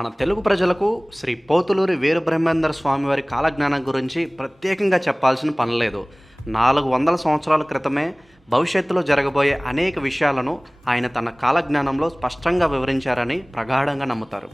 మన తెలుగు ప్రజలకు శ్రీ పోతులూరి వీరబ్రహ్మేంద్ర స్వామివారి కాలజ్ఞానం గురించి ప్రత్యేకంగా చెప్పాల్సిన పని లేదు. నాలుగు వందల సంవత్సరాల క్రితమే భవిష్యత్తులో జరగబోయే అనేక విషయాలను ఆయన తన కాలజ్ఞానంలో స్పష్టంగా వివరించారని ప్రగాఢంగా నమ్ముతారు.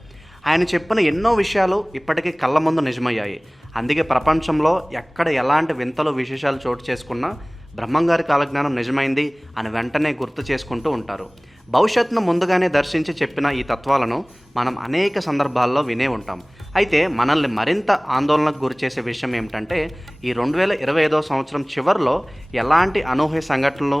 ఆయన చెప్పిన ఎన్నో విషయాలు ఇప్పటికీ కళ్ళ ముందు నిజమయ్యాయి. అందుకే ప్రపంచంలో ఎక్కడ ఎలాంటి వింతలు విశేషాలు చోటు చేసుకున్నా బ్రహ్మంగారి కాలజ్ఞానం నిజమైంది అని వెంటనే గుర్తు చేసుకుంటూ ఉంటారు. భవిష్యత్తును ముందుగానే దర్శించి చెప్పిన ఈ తత్వాలను మనం అనేక సందర్భాల్లో వినే ఉంటాం. అయితే మనల్ని మరింత ఆందోళనకు గురిచేసే విషయం ఏమిటంటే ఈ రెండు వేల ఇరవై ఐదో సంవత్సరం చివరిలో ఎలాంటి అనూహ్య సంఘటనలు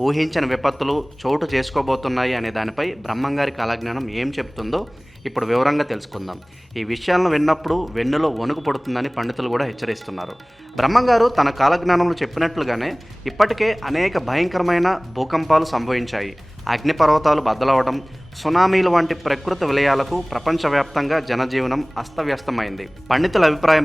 ఊహించని విపత్తులు చోటు చేసుకోబోతున్నాయి అనే దానిపై బ్రహ్మంగారి కళాజ్ఞానం ఏం చెప్తుందో ఇప్పుడు వివరంగా తెలుసుకుందాం. ఈ విషయాలను విన్నప్పుడు వెన్నులో వణుకు పడుతుందని పండితులు కూడా హెచ్చరిస్తున్నారు. బ్రహ్మంగారు తన కాలజ్ఞానంలో చెప్పినట్లుగానే ఇప్పటికే అనేక భయంకరమైన భూకంపాలు సంభవించాయి. అగ్నిపర్వతాలు బద్దలవడం సునామీలు వంటి ప్రకృతి విలయాలకు ప్రపంచవ్యాప్తంగా జనజీవనం అస్తవ్యస్తమైంది. పండితుల అభిప్రాయం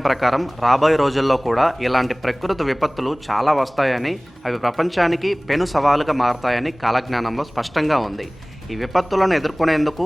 ప్రకారం రాబోయే రోజుల్లో కూడా ఇలాంటి ప్రకృతి విపత్తులు చాలా వస్తాయని అవి ప్రపంచానికి పెను సవాలుగా మారతాయని కాలజ్ఞానంలో స్పష్టంగా ఉంది. ఈ విపత్తులను ఎదుర్కొనేందుకు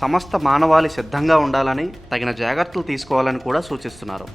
సమస్త మానవాళి సిద్ధంగా ఉండాలని తగిన జాగ్రత్తలు తీసుకోవాలని కూడా సూచిస్తున్నారు.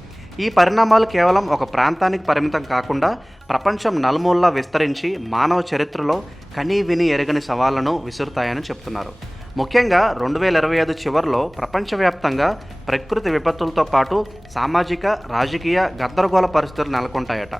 ఈ పరిణామాలు కేవలం ఒక ప్రాంతానికి పరిమితం కాకుండా ప్రపంచం నలుమూలలా విస్తరించి మానవ చరిత్రలో కనీ విని ఎరగని సవాళ్ళను విసురుతాయని చెప్తున్నారు. ముఖ్యంగా రెండు వేల ఇరవై ఐదు చివరిలో ప్రపంచవ్యాప్తంగా ప్రకృతి విపత్తులతో పాటు సామాజిక రాజకీయ గద్దరగోళ పరిస్థితులు నెలకొంటాయట.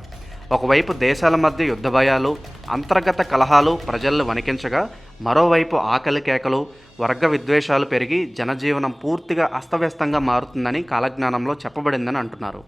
ఒకవైపు దేశాల మధ్య యుద్ధ భయాలు అంతర్గత కలహాలు ప్రజలను వణికించగా మరోవైపు ఆకలి కేకలు వర్గ విద్వేషాలు పెరిగి జనజీవనం పూర్తిగా అస్తవ్యస్తంగా మారుతుందని కాలజ్ఞానంలో చెప్పబడిందని అంటున్నారు.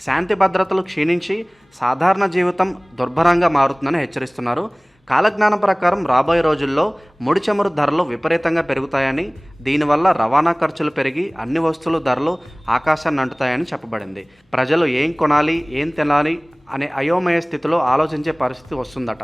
శాంతి భద్రతలు క్షీణించి సాధారణ జీవితం దుర్భరంగా మారుతుందని హెచ్చరిస్తున్నారు. కాలజ్ఞానం ప్రకారం రాబోయే రోజుల్లో ముడి చమురు ధరలు విపరీతంగా పెరుగుతాయని దీనివల్ల రవాణా ఖర్చులు పెరిగి అన్ని వస్తువుల ధరలు ఆకాశాన్ని అంటుతాయని చెప్పబడింది. ప్రజలు ఏం కొనాలి ఏం తినాలి అనే అయోమయ స్థితిలో ఆలోచించే పరిస్థితి వస్తుందట.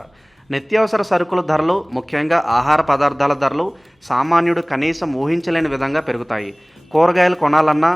నిత్యావసర సరుకుల ధరలు ముఖ్యంగా ఆహార పదార్థాల ధరలు సామాన్యుడు కనీసం ఊహించలేని విధంగా పెరుగుతాయి. కూరగాయలు కొనాలన్నా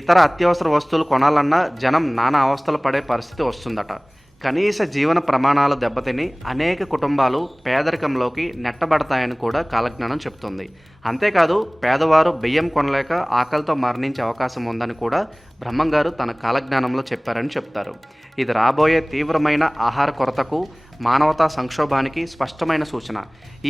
ఇతర అత్యవసర వస్తువులు కొనాలన్నా జనం నానా అవస్థలు పడే పరిస్థితి వస్తుందట. కనీస జీవన ప్రమాణాలు దెబ్బతిని అనేక కుటుంబాలు పేదరికంలోకి నెట్టబడతాయని కూడా కాలజ్ఞానం చెబుతుంది. అంతేకాదు పేదవారు బియ్యం కొనలేక ఆకలితో మరణించే అవకాశం ఉందని కూడా బ్రహ్మంగారు తన కాలజ్ఞానంలో చెప్పారని చెప్తారు. ఇది రాబోయే తీవ్రమైన ఆహార కొరతకు మానవతా సంక్షోభానికి స్పష్టమైన సూచన.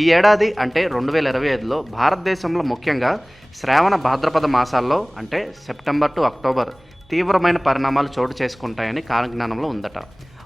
ఈ ఏడాది అంటే రెండు వేల ఇరవై ఐదులో భారతదేశంలో ముఖ్యంగా శ్రావణ భాద్రపద మాసాల్లో అంటే సెప్టెంబర్ టు అక్టోబర్ తీవ్రమైన పరిణామాలు చోటు చేసుకుంటాయని కాలజ్ఞానంలో ఉందట.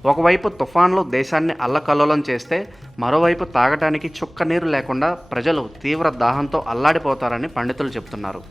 ఒకవైపు తుఫాన్లు దేశాన్ని అల్లకల్లోలం చేస్తే మరోవైపు తాగటానికి చుక్క నీరు లేకుండా ప్రజలు తీవ్ర దాహంతో అల్లాడిపోతారని పండితులు చెబుతున్నారు.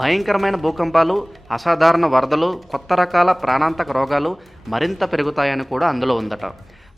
భయంకరమైన భూకంపాలు అసాధారణ వరదలు కొత్త రకాల ప్రాణాంతక రోగాలు మరింత పెరుగుతాయని కూడా అందులో ఉందట.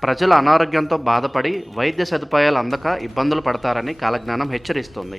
ప్రజలు అనారోగ్యంతో బాధపడి వైద్య సదుపాయాలు అందక ఇబ్బందులు పడతారని కాలజ్ఞానం హెచ్చరిస్తుంది.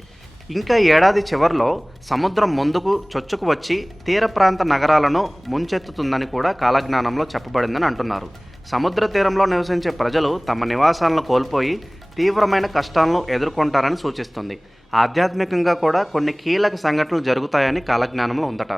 ఇంకా ఏడాది చివరిలో సముద్రం ముందుకు చొచ్చుకు వచ్చి తీర ప్రాంత నగరాలను ముంచెత్తుతుందని కూడా కాలజ్ఞానంలో చెప్పబడిందని అంటున్నారు. సముద్ర తీరంలో నివసించే ప్రజలు తమ నివాసాలను కోల్పోయి తీవ్రమైన కష్టాలను ఎదుర్కొంటారని సూచిస్తుంది. ఆధ్యాత్మికంగా కూడా కొన్ని కీలక సంఘటనలు జరుగుతాయని కాలజ్ఞానంలో ఉందట.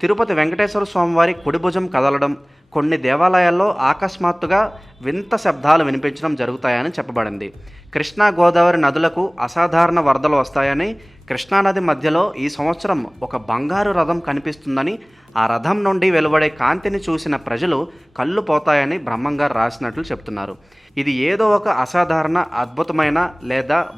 తిరుపతి వెంకటేశ్వర స్వామివారి కుడిభుజం కదలడం కొన్ని దేవాలయాల్లో ఆకస్మాత్తుగా వింత శబ్దాలు వినిపించడం జరుగుతాయని చెప్పబడింది. కృష్ణా గోదావరి నదులకు అసాధారణ వరదలు వస్తాయని కృష్ణానది మధ్యలో ఈ సంవత్సరం ఒక బంగారు రథం కనిపిస్తుందని ఆ రథం నుండి వెలువడే కాంతిని చూసిన ప్రజలు కళ్ళు పోతాయని బ్రహ్మంగారు రాసినట్లు చెప్తున్నారు. ఇది ఏదో ఒక అసాధారణ అద్భుతమైన లేదా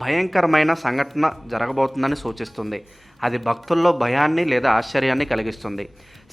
భయంకరమైన సంఘటన జరగబోతుందని సూచిస్తుంది. అది భక్తుల్లో భయాన్ని లేదా ఆశ్చర్యాన్ని కలిగిస్తుంది.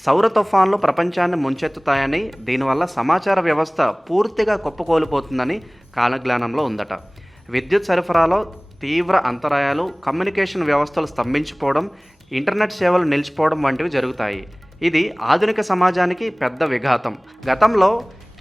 సౌర తుఫాన్లు ప్రపంచాన్ని ముంచెత్తుతాయని దీనివల్ల సమాచార వ్యవస్థ పూర్తిగా కుప్పకూలిపోతుందని కాలజ్ఞానంలో ఉందట. విద్యుత్ సరఫరాలో తీవ్ర అంతరాయాలు కమ్యూనికేషన్ వ్యవస్థలు స్తంభించిపోవడం ఇంటర్నెట్ సేవలు నిలిచిపోవడం వంటివి జరుగుతాయి. ఇది ఆధునిక సమాజానికి పెద్ద విఘాతం. గతంలో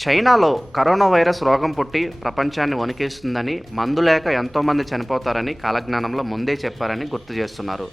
చైనాలో కరోనా వైరస్ రోగం పుట్టి ప్రపంచాన్ని వణికేస్తుందని మందు లేక ఎంతోమంది చనిపోతారని కాలజ్ఞానంలో ముందే చెప్పారని గుర్తు చేస్తున్నారు.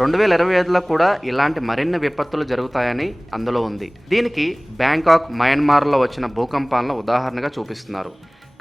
రెండు వేల ఇరవై ఐదులో కూడా ఇలాంటి మరిన్ని విపత్తులు జరుగుతాయని అందులో ఉంది. దీనికి బ్యాంకాక్ మయన్మార్లో వచ్చిన భూకంపాలను ఉదాహరణగా చూపిస్తున్నారు.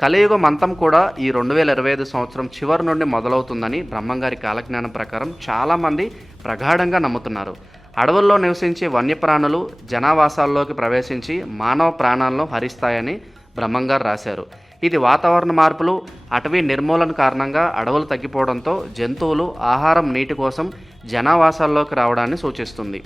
కలియుగ మంతం కూడా ఈ రెండు వేల ఇరవై ఐదు సంవత్సరం చివరి నుండి మొదలవుతుందని బ్రహ్మంగారి కాలజ్ఞానం ప్రకారం చాలామంది ప్రగాఢంగా నమ్ముతున్నారు. అడవుల్లో నివసించే వన్యప్రాణులు జనావాసాల్లోకి ప్రవేశించి మానవ ప్రాణాలను హరిస్తాయని బ్రహ్మంగారు రాశారు. ఇది వాతావరణ మార్పులు అటవీ నిర్మూలన కారణంగా అడవులు తగ్గిపోవడంతో జంతువులు ఆహారం నీటి కోసం జనావాసాల్లోకి రావడాన్ని సూచిస్తుంది.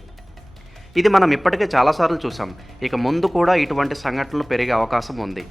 ఇది మనం ఇప్పటికే చాలాసార్లు చూసాం ఇక ముందు కూడా ఇటువంటి సంఘటనలు పెరిగే అవకాశం ఉంది.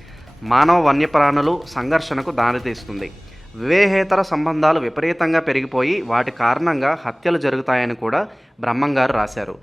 మానవ వన్యప్రాణులు సంఘర్షణకు దారితీస్తుంది. వివేహేతర సంబంధాలు విపరీతంగా పెరిగిపోయి వాటి కారణంగా హత్యలు జరుగుతాయని కూడా బ్రహ్మంగారు రాశారు.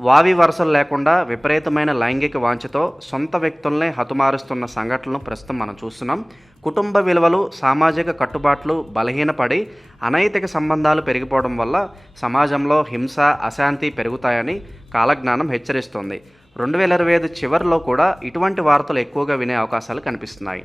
వావి వరుసలు లేకుండా విపరీతమైన లైంగిక వాంఛతో సొంత వ్యక్తుల్నే హతుమారుస్తున్న సంఘటనలు ప్రస్తుతం మనం చూస్తున్నాం. కుటుంబ విలువలు సామాజిక కట్టుబాట్లు బలహీనపడి అనైతిక సంబంధాలు పెరిగిపోవడం వల్ల సమాజంలో హింస అశాంతి పెరుగుతాయని కాలజ్ఞానం హెచ్చరిస్తుంది. రెండు వేల ఇరవై ఐదు చివరిలో కూడా ఇటువంటి వార్తలు ఎక్కువగా వినే అవకాశాలు కనిపిస్తున్నాయి.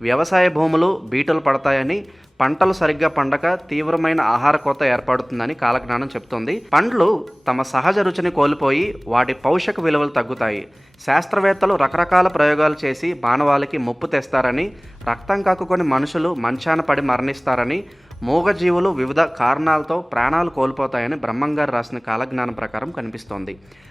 వ్యవసాయ భూములు బీటలు పడతాయని పంటలు సరిగ్గా పండక తీవ్రమైన ఆహార కొరత ఏర్పడుతుందని కాలజ్ఞానం చెప్తోంది పండ్లు తమ సహజ రుచిని కోల్పోయి వాటి పౌషక విలువలు తగ్గుతాయి. శాస్త్రవేత్తలు రకరకాల ప్రయోగాలు చేసి మానవాళికి ముప్పు తెస్తారని రక్తం కక్కుకొని మనుషులు మంచాన పడి మరణిస్తారని మూగజీవులు వివిధ కారణాలతో ప్రాణాలు కోల్పోతాయని బ్రహ్మంగారు రాసిన కాలజ్ఞానం ప్రకారం కనిపిస్తోంది.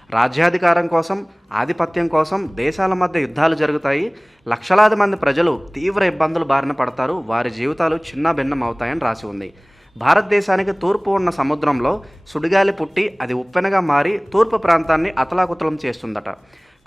రాజ్యాధికారం కోసం ఆధిపత్యం కోసం దేశాల మధ్య యుద్ధాలు జరుగుతాయి. లక్షలాది మంది ప్రజలు తీవ్ర ఇబ్బందులు బారిన పడతారు. వారి జీవితాలు చిన్న భిన్నం అవుతాయని రాసి ఉంది. భారతదేశానికి తూర్పు ఉన్న సముద్రంలో సుడిగాలి పుట్టి అది ఉప్పెనగా మారి తూర్పు ప్రాంతాన్ని అతలాకుతలం చేస్తుందట.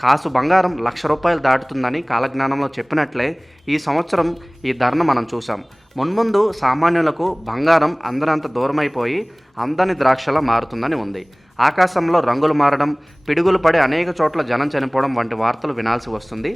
కాసు బంగారం లక్ష రూపాయలు దాటుతుందని కాలజ్ఞానంలో చెప్పినట్లే ఈ సంవత్సరం ఈ ధరను మనం చూసాం మున్ముందు సామాన్యులకు బంగారం అందరంత దూరమైపోయి అందని ద్రాక్షలా మారుతుందని ఉంది. ఆకాశంలో రంగులు మారడం పిడుగులు పడి అనేక చోట్ల జనం చనిపోవడం వంటి వార్తలు వినాల్సి వస్తుంది.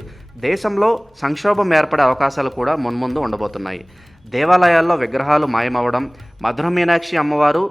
దేశంలో సంక్షోభం ఏర్పడే అవకాశాలు కూడా మున్ముందు ఉండబోతున్నాయి. దేవాలయాల్లో విగ్రహాలు మాయమవడం మధుర మీనాక్షి అమ్మవారు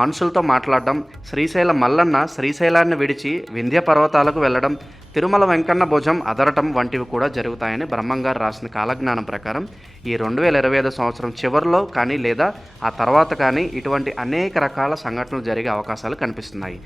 మనుషులతో మాట్లాడడం శ్రీశైల మల్లన్న శ్రీశైలాన్ని విడిచి వింధ్య పర్వతాలకు వెళ్ళడం తిరుమల వెంకన్న భుజం అదరటం వంటివి కూడా జరుగుతాయని బ్రహ్మంగారు రాసిన కాలజ్ఞానం ప్రకారం ఈ రెండు వేల ఇరవై ఐదు సంవత్సరం చివరిలో కానీ లేదా ఆ తర్వాత కానీ ఇటువంటి అనేక రకాల సంఘటనలు జరిగే అవకాశాలు కనిపిస్తున్నాయి.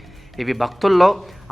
ఇవి భక్తుల్లో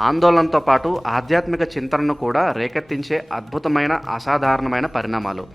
ఆందోళనతో పాటు ఆధ్యాత్మిక చింతనను కూడా రేకెత్తించే అద్భుతమైన అసాధారణమైన పరిణామాలు.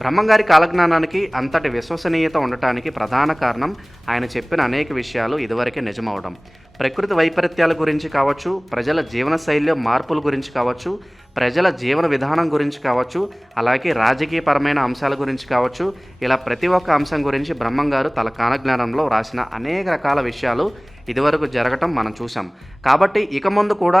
బ్రహ్మంగారి కాలజ్ఞానానికి అంతటి విశ్వసనీయత ఉండటానికి ప్రధాన కారణం ఆయన చెప్పిన అనేక విషయాలు ఇదివరకే నిజమవడం. ప్రకృతి వైపరీత్యాల గురించి కావచ్చు ప్రజల జీవన శైలిలో మార్పుల గురించి కావచ్చు ప్రజల జీవన విధానం గురించి కావచ్చు అలాగే రాజకీయపరమైన అంశాల గురించి కావచ్చు ఇలా ప్రతి ఒక్క అంశం గురించి బ్రహ్మం గారు తన కానజ్ఞానంలో రాసిన అనేక రకాల విషయాలు ఇదివరకు జరగటం మనం చూసాం కాబట్టి ఇక ముందు కూడా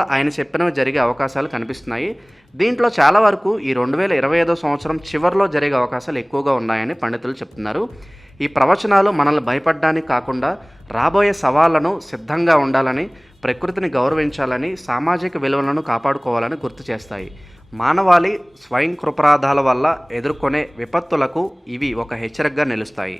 ఆయన చెప్పినవి జరిగే అవకాశాలు కనిపిస్తున్నాయి. దీంట్లో చాలా వరకు ఈ రెండు వేల ఇరవై ఐదో సంవత్సరం చివరిలో జరిగే అవకాశాలు ఎక్కువగా ఉన్నాయని పండితులు చెప్తున్నారు. ఈ ప్రవచనాలు మనల్ని భయపడడానికి కాకుండా రాబోయే సవాళ్ళను సిద్ధంగా ఉండాలని ప్రకృతిని గౌరవించాలని సామాజిక విలువలను కాపాడుకోవాలని గుర్తు చేస్తాయి. మానవాళి స్వయం కృపరాధాల వల్ల ఎదుర్కొనే విపత్తులకు ఇవి ఒక హెచ్చరికగా నిలుస్తాయి.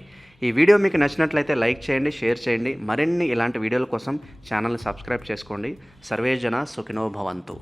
ఈ వీడియో మీకు నచ్చినట్లయితే లైక్ చేయండి షేర్ చేయండి. మరిన్ని ఇలాంటి వీడియోల కోసం ఛానల్ని సబ్స్క్రైబ్ చేసుకోండి. సర్వేజన సుఖినో భవంతు.